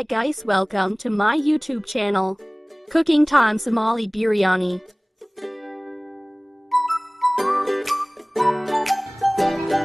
Hi guys, welcome to my YouTube channel. Cooking Time Somali Biryani.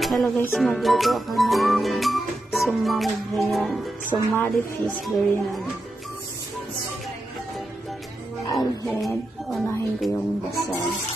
Hello guys, magluto ako ng Somali biryani. Somali fish biryani. Ahead, unahin ko yung basal.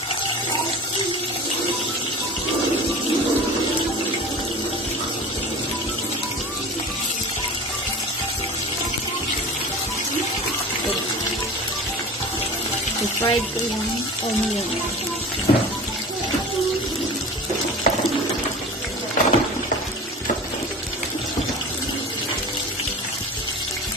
I-fried ko yung onion.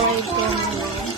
Cây.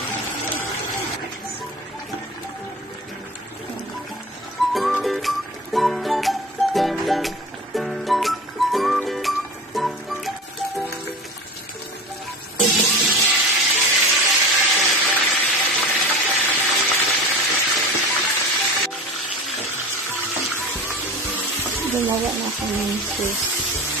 Gumawa na ako ng sauce.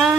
Ha?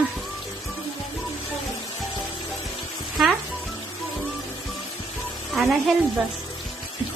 Ana helbas.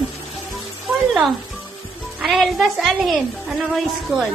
Wala. Ana helbas alhin. Ano ko school?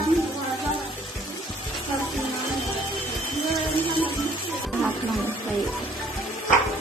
Lahat ng kay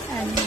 ano,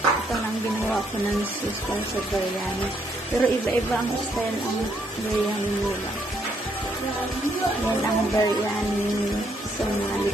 ito lang ginawa ko ng sister sa biryani. Pero iba-iba ang style ang biryani nila. Yan ang biryani